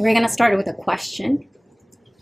We're going to start with a question.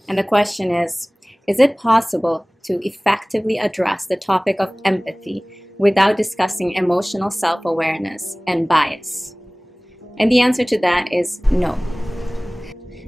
And the question is Is it possible to effectively address the topic of empathy without discussing emotional self awareness and bias? And the answer to that is no.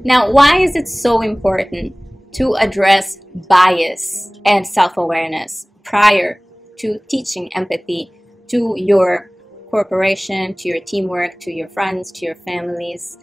Now, why is it so important to address bias and self awareness prior to teaching empathy to your corporation, to your teamwork, to your friends, to your families?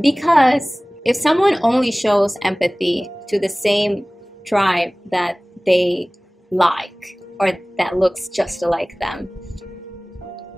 Because if someone only shows empathy to the same tribe that they like or that looks just like them,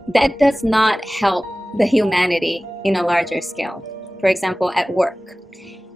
that does not help the humanity in a larger scale. For example, at work,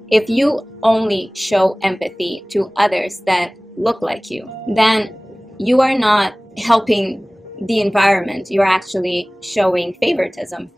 if you only show empathy to others that look like you, then you are not helping the environment. You're actually showing favoritism.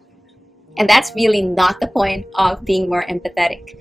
And that's really not the point of being more empathetic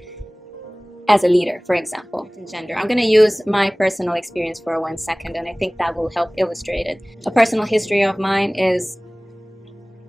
as a leader, for example, in gender. I'm going to use my personal experience for one second, and I think that will help illustrate it. A personal history of mine is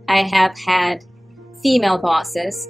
I have had female bosses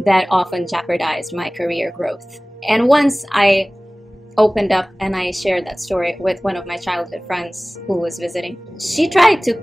that often jeopardized my career growth. And once I opened up and I shared that story with one of my childhood friends who was visiting, she tried to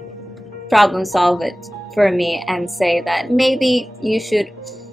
problem solve it for me and say that maybe you should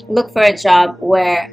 look for a job where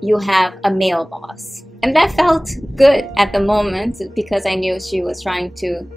you have a male boss. And that felt good at the moment because I knew she was trying to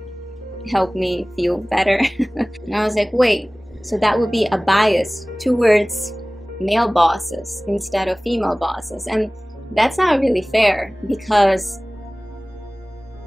help me feel better. and I was like, wait, so that would be a bias towards male bosses instead of female bosses. And that's not really fair because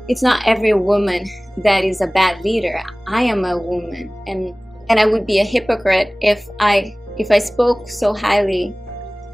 it's not every woman that is a bad leader. I am a woman and and I would be a hypocrite if I if I spoke so highly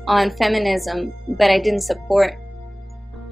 on feminism but I didn't support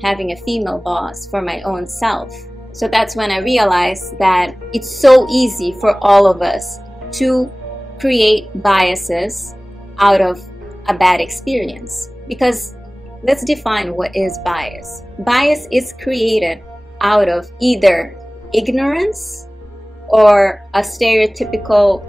having a female boss for my own self. So that's when I realized that it's so easy for all of us to create biases out of a bad experience. Because let's define what is bias. Bias is created out of either ignorance or a stereotypical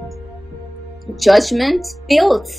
judgment built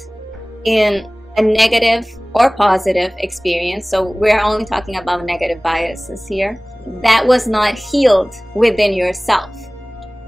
in a negative or positive experience. So we're only talking about negative biases here. That was not healed within yourself.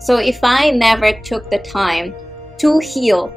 So if I never took the time to heal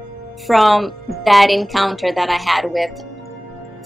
from that encounter that I had with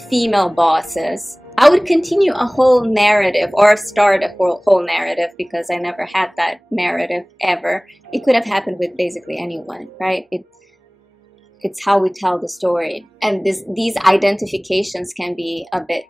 female bosses, I would continue a whole narrative or start a whole, whole narrative because I never had that narrative ever. It could have happened with basically anyone, right? It, it's how we tell the story. And this, these identifications can be a bit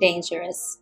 dangerous.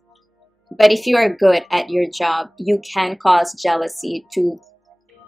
But if you are good at your job, you can cause jealousy to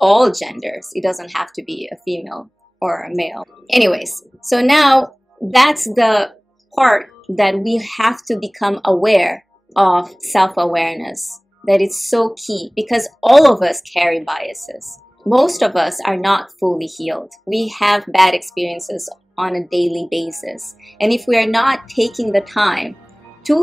all genders. It doesn't have to be a female or a male. Anyways, so now that's the part that we have to become aware of self-awareness that it's so key because all of us carry biases. Most of us are not fully healed. We have bad experiences on a daily basis. And if we are not taking the time to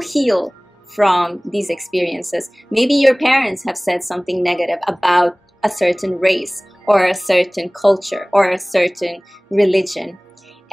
heal from these experiences maybe your parents have said something negative about a certain race or a certain culture or a certain religion.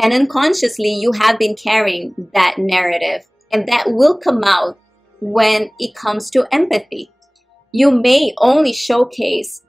And unconsciously, you have been carrying that narrative, and that will come out when it comes to empathy. You may only showcase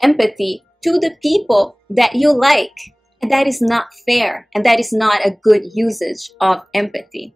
empathy to the people that you like, and that is not fair, and that is not a good usage of empathy.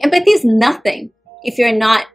Empathy is nothing if you're not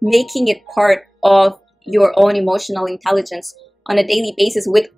making it part of your own emotional intelligence on a daily basis with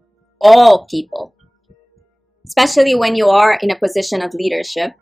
all people, especially when you are in a position of leadership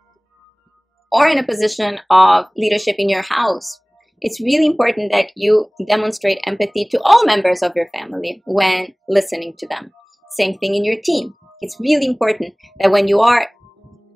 or in a position of leadership in your house. It's really important that you demonstrate empathy to all members of your family when listening to them. Same thing in your team. It's really important that when you are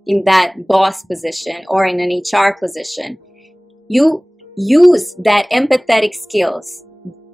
in that boss position or in an HR position, you use that empathetic skills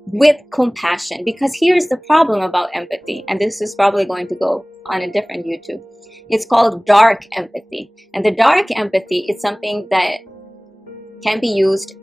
with compassion. Because here's the problem about empathy and this is probably going to go on a different youtube. It's called dark empathy. And the dark empathy is something that can be used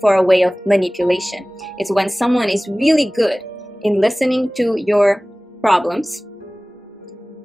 for a way of manipulation. It's when someone is really good in listening to your problems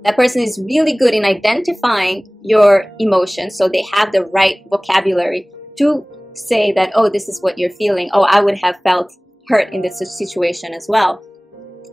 that person is really good in identifying your emotions so they have the right vocabulary to say that oh this is what you're feeling. Oh i would have felt hurt in this situation as well.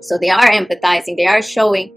So they are empathizing they are showing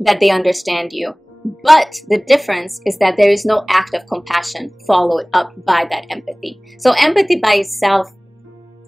that they understand you. But the difference is that there is no act of compassion followed up by that empathy. So empathy by itself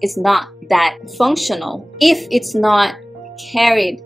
is not that functional if it's not carried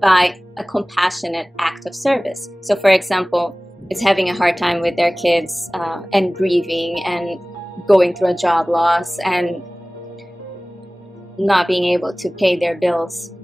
by a compassionate act of service. So, for example, it's having a hard time with their kids uh, and grieving and going through a job loss and not being able to pay their bills.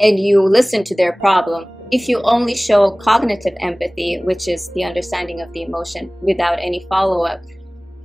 And you listen to their problem. If you only show cognitive empathy, which is the understanding of the emotion without any follow up,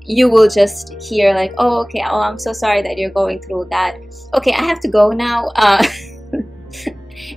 you will just hear, like, oh, okay, oh, I'm so sorry that you're going through that. Okay, I have to go now. Uh,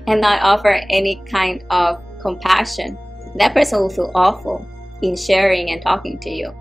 and not offer any kind of compassion, that person will feel awful in sharing and talking to you.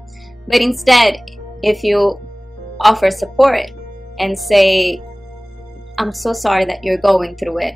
But instead, if you offer support and say, I'm so sorry that you're going through it.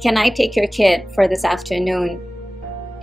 Can I take your kid for this afternoon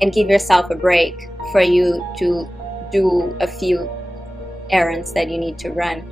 and give yourself a break for you to do a few errands that you need to run?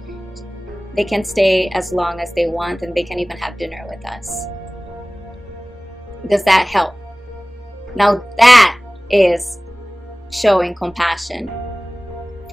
They can stay as long as they want and they can even have dinner with us. Does that help? Now that is showing compassion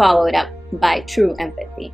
followed up by true empathy.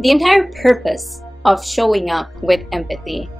The entire purpose of showing up with empathy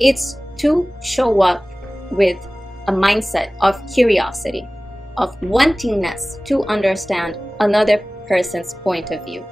is to show up with a mindset of curiosity, of wantingness to understand another person's point of view.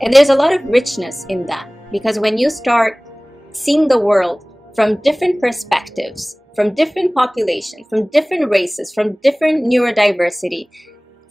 And there's a lot of richness in that because when you start seeing the world from different perspectives, from different populations, from different races, from different neurodiversity,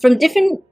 from different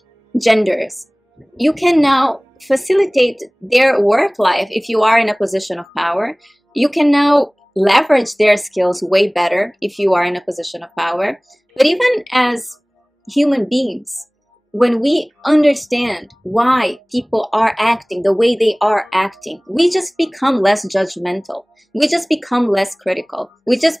genders, you can now facilitate their work life if you are in a position of power. You can now leverage their skills way better if you are in a position of power. But even as human beings, when we understand why people are acting the way they are acting, we just become less judgmental. We just become less critical. We just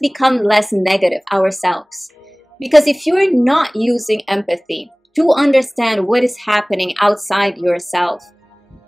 become less negative ourselves. Because if you're not using empathy to understand what is happening outside yourself,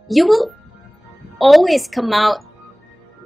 you will always come out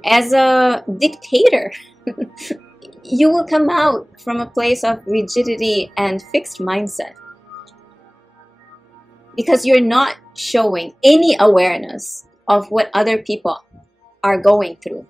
as a dictator. you will come out from a place of rigidity and fixed mindset because you're not showing any awareness of what other people are going through.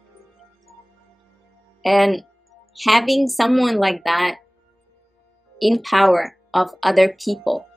And having someone like that in power of other people,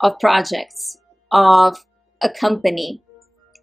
of projects, of a company,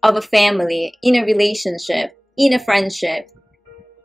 of a family, in a relationship, in a friendship,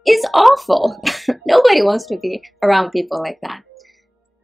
is awful. Nobody wants to be around people like that.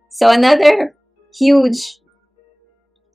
So, another huge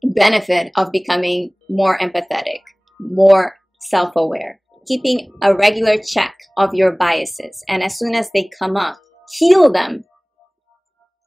benefit of becoming more empathetic, more self aware. Keeping a regular check of your biases, and as soon as they come up, heal them.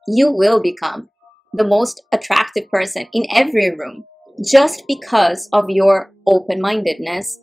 You will become the most attractive person in every room just because of your open mindedness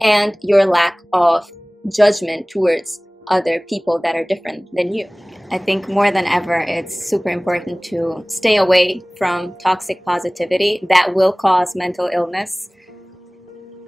and your lack of judgment towards other people that are different than you. I think more than ever, it's super important to stay away from toxic positivity that will cause mental illness.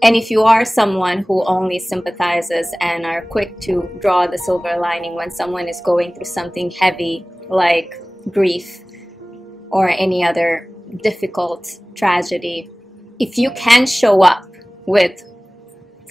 And if you are someone who only sympathizes and are quick to draw the silver lining when someone is going through something heavy like grief or any other difficult tragedy, if you can show up with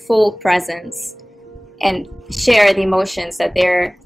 full presence and share the emotions that they're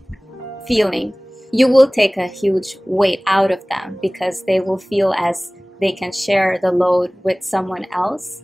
feeling, you will take a huge weight out of them because they will feel as they can share the load with someone else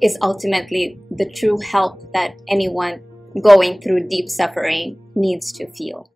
is ultimately the true help that anyone going through deep suffering needs to feel.